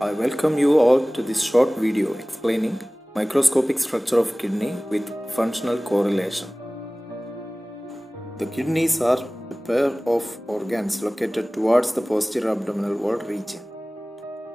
I welcome you all to this short video explaining microscopic structure of kidney with functional correlation. The kidneys are a pair of organs located towards the posterior abdominal wall region.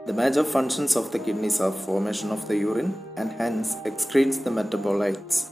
The major functions of the kidneys are formation of the urine and hence excretes the metabolites.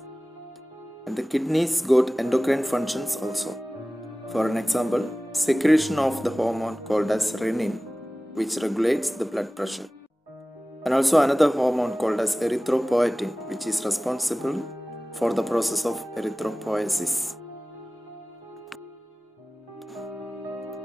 And the kidneys got endocrine functions also. For an example, secretion of the hormone called as renin which regulates the blood pressure. And also another hormone called as erythropoietin which is responsible for the process of erythropoiesis.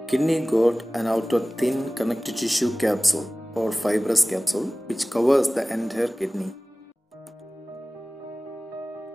Kidney got an outer thin connective tissue capsule or fibrous capsule which covers the entire kidney.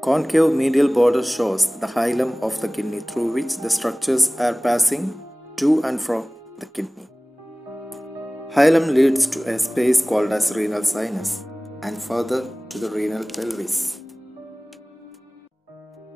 Concave medial border shows the hilum of the kidney through which the structures are passing to and from the kidney. Hilum leads to a space called as renal sinus and further to the renal pelvis.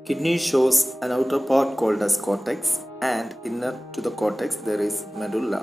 Kidney shows an outer part called as cortex and inner to the cortex there is medulla.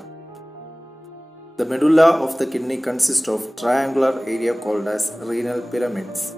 The medulla of the kidney consists of triangular area called as renal pyramids.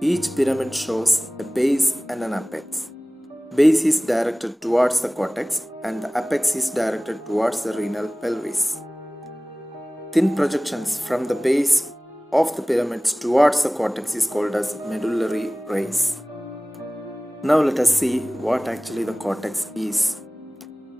Each pyramid shows a base and an apex. Base is directed towards the cortex and the apex is directed towards the renal pelvis. Thin projections from the base of the pyramids towards the cortex is called as medullary rays. Now let us see what actually the cortex is.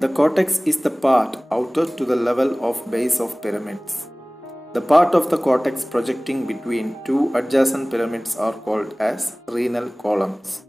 The cortex is the part outer to the level of base of pyramids. The part of the cortex projecting between two adjacent pyramids are called as renal columns.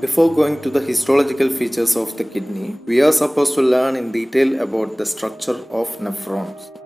Before going to the histological features of the kidney, we are supposed to learn in detail about the structure of nephrons.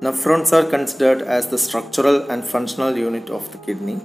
Nephrons are considered as the structural and functional unit of the kidney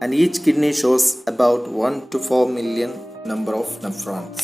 and each kidney shows about 1 to 4 million number of nephrons.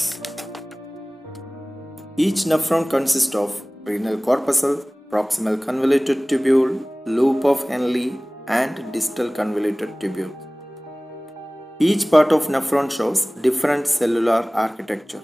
Each nephron consists of renal corpuscle, proximal convoluted tubule, loop of Henle and distal convoluted tubule. Each part of nephron shows different cellular architecture.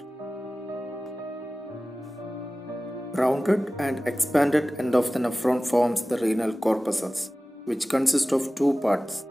Rounded and expanded end of the nephron forms the renal corpuscles, which consist of two parts.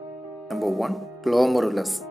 Number 1 glomerulus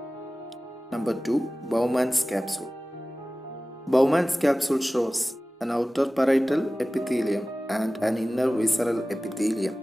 Number 2. Bowman's capsule. Bowman's capsule shows an outer parietal epithelium and an inner visceral epithelium.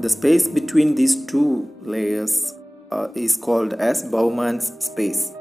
The space between these two layers uh, is called as Bowman's space.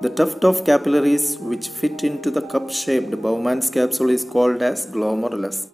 The tuft of capillaries which fit into the cup-shaped Bowman's capsule is called as glomerulus.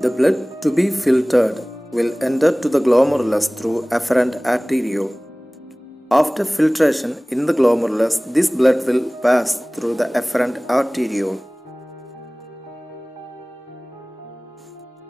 The blood to be filtered will enter to the glomerulus through afferent arteriole after filtration in the glomerulus, this blood will pass through the afferent arteriole.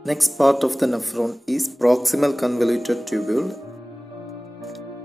Next part of the nephron is proximal convoluted tubule.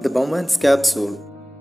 The Bowman's capsule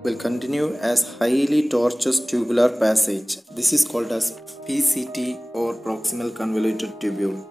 will continue as highly tortuous tubular passage. This is called as PCT or proximal convoluted tubule.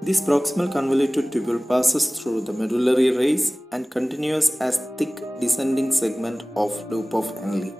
This proximal convoluted tubule passes through the medullary rays and continues as thick descending segment of loop of Henle.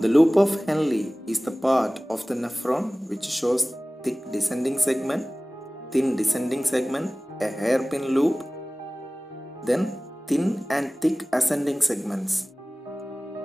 The loop of Henle is the part of the nephron which shows thick descending segment, thin descending segment, a hairpin loop, then thin and thick ascending segments.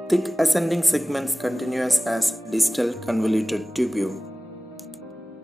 Thick ascending segments continues as distal convoluted tubule.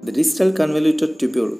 The distal convoluted tubule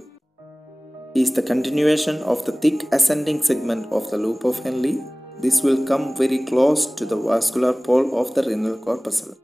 is the continuation of the thick ascending segment of the loop of Henle. This will come very close to the vascular pole of the renal corpuscle.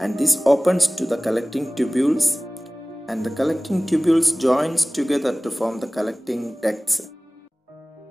And this opens to the collecting tubules and the collecting tubules joins together to form the collecting ducts.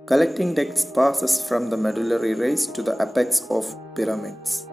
Collecting ducts passes from the medullary rays to the apex of pyramids.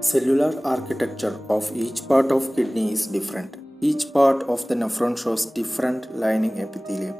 Cellular architecture of each part of kidney is different. Each part of the nephron shows different lining epithelium.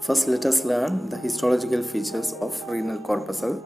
First let us learn the histological features of renal corpuscle.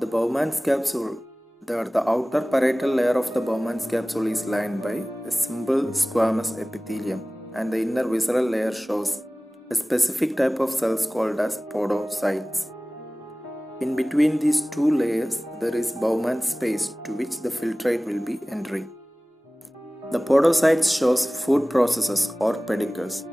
The Bowman's capsule the, the outer parietal layer of the Bowman's capsule is lined by a simple squamous epithelium and the inner visceral layer shows a specific type of cells called as podocytes. In between these two layers, there is Bowman space to which the filtrate will be entering. The podocytes shows foot processes or pedicles.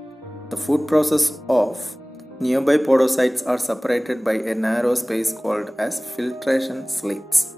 The foot process of nearby podocytes are separated by a narrow space called as filtration slits.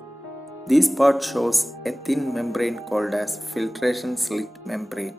This part shows a thin membrane called as filtration slit membrane.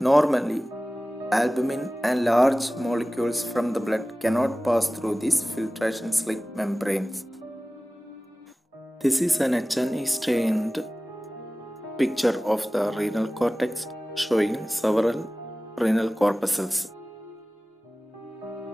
Normally, albumin and large molecules from the blood cannot pass through these filtration slit membranes. This is an H&E stained picture of the renal cortex showing several renal corpuscles.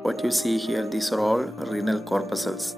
What you see here, these are all renal corpuscles.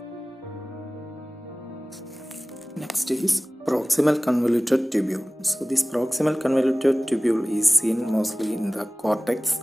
Next is proximal convoluted tubule. So this proximal convoluted tubule is seen mostly in the cortex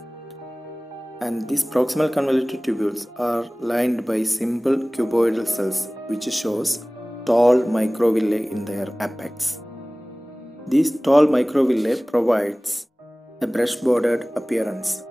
and these proximal convoluted tubules are lined by simple cuboidal cells which shows tall microvilli in their apex. These tall microvilli provides a brush bordered appearance.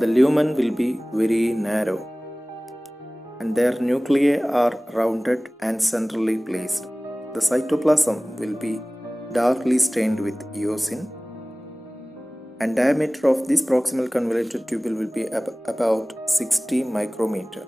The lumen will be very narrow and their nuclei are rounded and centrally placed. The cytoplasm will be darkly stained with eosin and diameter of this proximal convoluted tubule will be ab about 60 micrometer.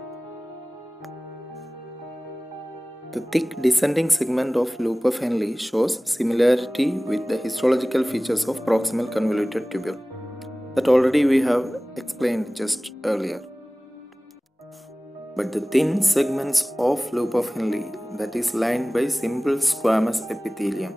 The thick descending segment of loop of Henle shows similarity with the histological features of proximal convoluted tubule that already we have explained just earlier. But the thin segments of loop of Henle that is lined by simple squamous epithelium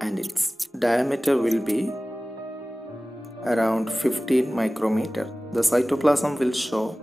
and its diameter will be around 15 micrometer. The cytoplasm will show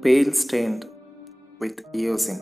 pale stained with eosin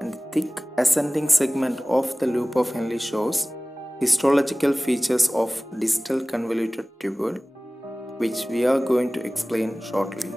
and the thick ascending segment of the loop of Henle shows histological features of distal convoluted tubule which we are going to explain shortly.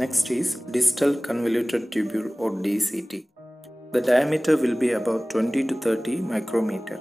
Next is distal convoluted tubule or DCT. The diameter will be about 20 to 30 micrometer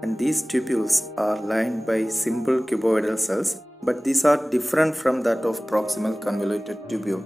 and these tubules are lined by simple cuboidal cells but these are different from that of proximal convoluted tubule.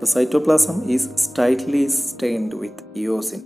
The cytoplasm is slightly stained with eosin.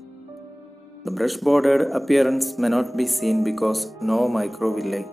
The brush bordered appearance may not be seen because no microvilli.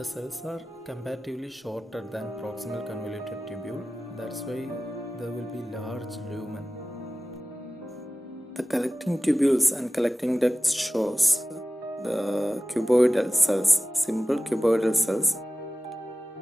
The cells are comparatively shorter than proximal convoluted tubule, that's why there will be large lumen. The collecting tubules and collecting ducts shows the cuboidal cells, simple cuboidal cells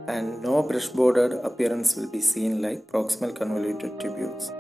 and no brush bordered appearance will be seen like proximal convoluted tubules.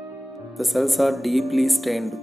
The cells are deeply stained.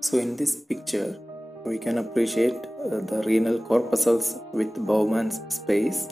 So in this picture we can appreciate uh, the renal corpuscles with Bowman's space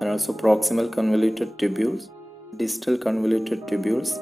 and also proximal convoluted tubules, distal convoluted tubules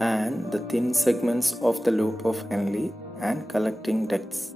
and the thin segments of the loop of Henle and collecting ducts.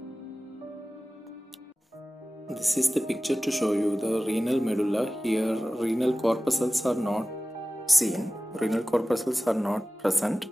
This is the picture to show you the renal medulla. Here renal corpuscles are not seen. Renal corpuscles are not present.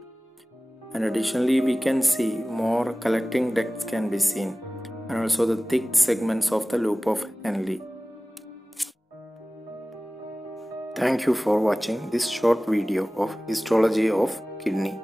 And additionally we can see more collecting ducts can be seen and also the thick segments of the loop of Henle. Thank you for watching this short video of histology of kidney.